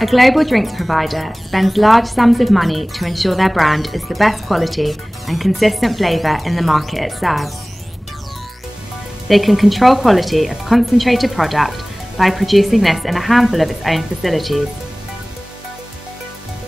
A global drinks provider spends large sums of money to ensure their brand is the best quality and consistent flavour in the market it serves. They can control quality of concentrated product by producing this in a handful of its own facilities,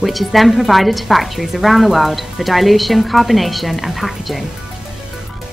which is then provided to factories around the world for dilution, carbonation and packaging.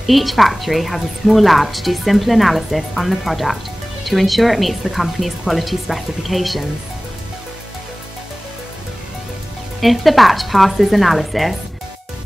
Each factory has a small lab to do simple analysis on the product to ensure it meets the company's quality specifications. If the batch passes analysis,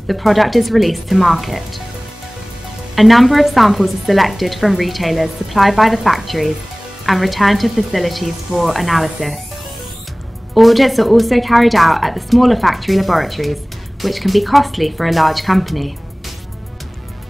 the product is released to market. A number of samples are selected from retailers supplied by the factories and returned to facilities for analysis. Audits are also carried out at the smaller factory laboratories, which can be costly for a large company.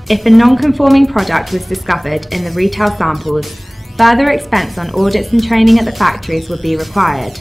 If a non-conforming product was discovered in the retail samples, further expense on audits and training at the factories would be required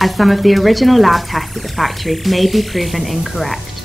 as some of the original lab tests at the factories may be proven incorrect.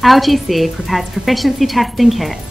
LGC prepares proficiency testing kits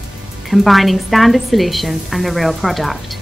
combining standard solutions and the real product.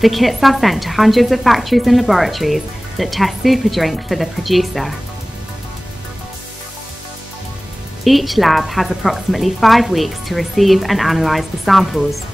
The kits are sent to hundreds of factories and laboratories that test Superdrink for the producer. Each lab has approximately five weeks to receive and analyse the samples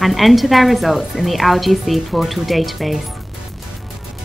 and enter their results in the LGC portal database.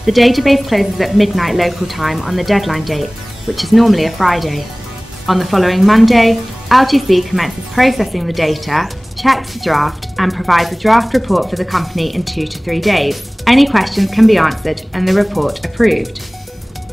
The database closes at midnight local time on the deadline date, which is normally a Friday. On the following Monday, LGC commences processing the data, checks the draft, and provides a draft report for the company in two to three days. Any questions can be answered and the report approved.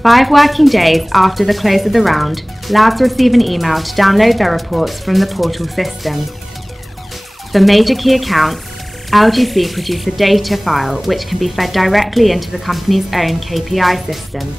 Five working days after the close of the round, labs receive an email to download their reports from the portal system. For major key accounts, LGC produce a data file which can be fed directly into the company's own KPI system.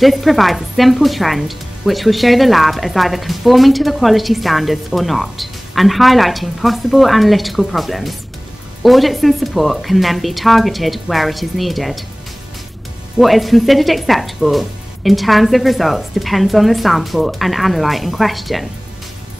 This provides a simple trend which will show the lab as either conforming to the quality standards or not, and highlighting possible analytical problems. Audits and support can then be targeted where it is needed. What is considered acceptable in terms of results depends on the sample and analyte in question.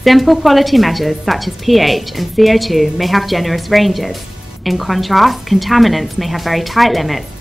Simple quality measures such as pH and CO2 may have generous ranges, in contrast, contaminants may have very tight limits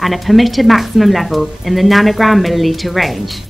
and a permitted maximum level in the nanogram milliliter range.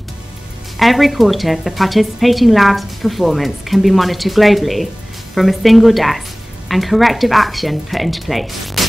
Every quarter, the participating lab's performance can be monitored globally from a single desk and corrective action put into place.